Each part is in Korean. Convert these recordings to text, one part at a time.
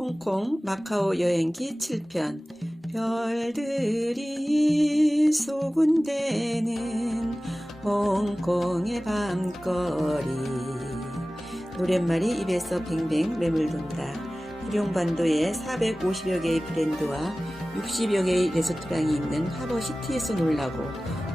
홍콩 마카오 여행기 7편. 별들이 소군대는 홍콩의 밤거리. 노랫말이 입에서 뱅뱅 매물 돈다 구룡반도에 450여 개의 브랜드와 60여 개의 레스토랑이 있는 하버시티에서 놀라고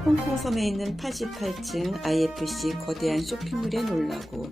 홍콩 섬에 있는 88층 IFC 거대한 쇼핑몰에 놀라고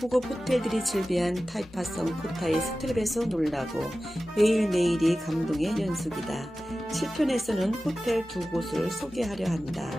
고급 호텔들이 즐비한 타이파성 코타이 스트랩에서 놀라고 매일매일이 감동의 연속이다. 7편에서는 호텔 두 곳을 소개하려 한다.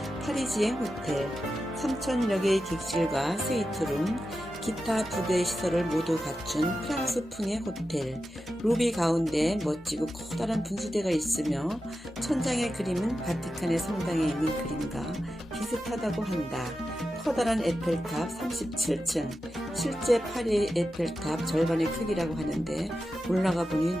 파리지행 호텔, 3천여 개의 객실과 스위트룸, 기타 부대 시설을 모두 갖춘 프랑스풍의 호텔. 로비 가운데 멋지고 커다란 분수대가 있으며 천장의 그림은 바티칸의 성당에 있는 그림과 비슷하다고 한다. 커다란 에펠탑 37층. 실제 파리의 에펠탑 절반의 크기라고 하는데 올라가 보니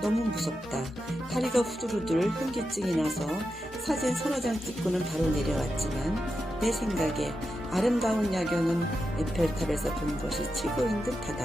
너무 무섭다. 다리가 후두루들 현기증이 나서 사진 서너 장 찍고는 바로 내려왔지만 내 생각에 아름다운 야경은 에펠탑에서 본 것이 최고인 듯하다.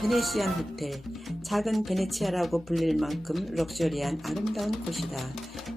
베네시안 호텔, 작은 베네치아라고 불릴 만큼 럭셔리한 아름다운 곳이다.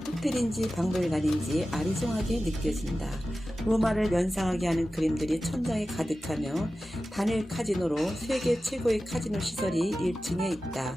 호텔인지 박물관인지 아리송하게 느껴진다. 로마를 연상하게 하는 그림들이 천장에 가득하며 단일 카지노로 세계 최고의 카지노 시설이 1층에 있다.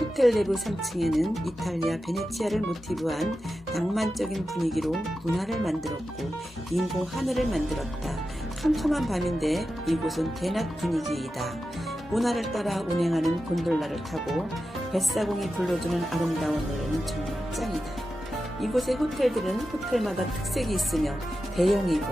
호텔 내부 3층에는 이탈리아 베네치아를 모티브한 낭만적인 분위기로 문화를 만들었고 인공 하늘을 만들었다. 캄캄한 밤인데 이곳은 대낮 분위기이다. 문화를 따라 운행하는 곤돌라를 타고 뱃사공이 불러주는 아름다운 노래는 정말 짱이다. 이곳의 호텔들은 호텔마다 특색이 있으며 대형이고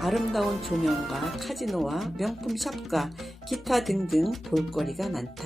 아름다운 조명과 카지노와 명품 샵과 기타 등등 볼거리가 많다.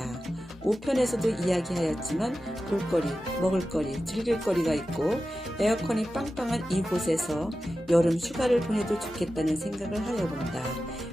5편에서도 이야기하였지만 볼거리, 먹을거리, 즐길거리가 있고 에어컨이 빵빵한 이곳에서 여름 휴가를 보내도 좋겠다는 생각을 하여 본다.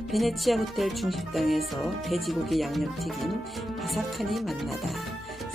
베네치아 호텔 중식당에서 돼지고기 양념튀김 바삭하니 맛나다.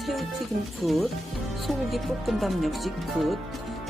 새우튀김 굿, 소고기 볶음밥 역시 굿,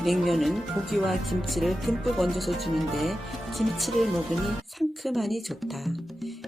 냉면은 고기와 김치를 듬뿍 얹어서 주는데 김치를 먹으니 상큼하니 좋다.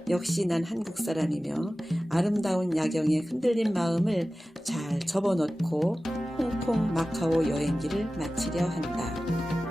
역시 난 한국 사람이며 아름다운 야경에 흔들린 마음을 잘 접어넣고 홍콩 마카오 여행기를 마치려 한다.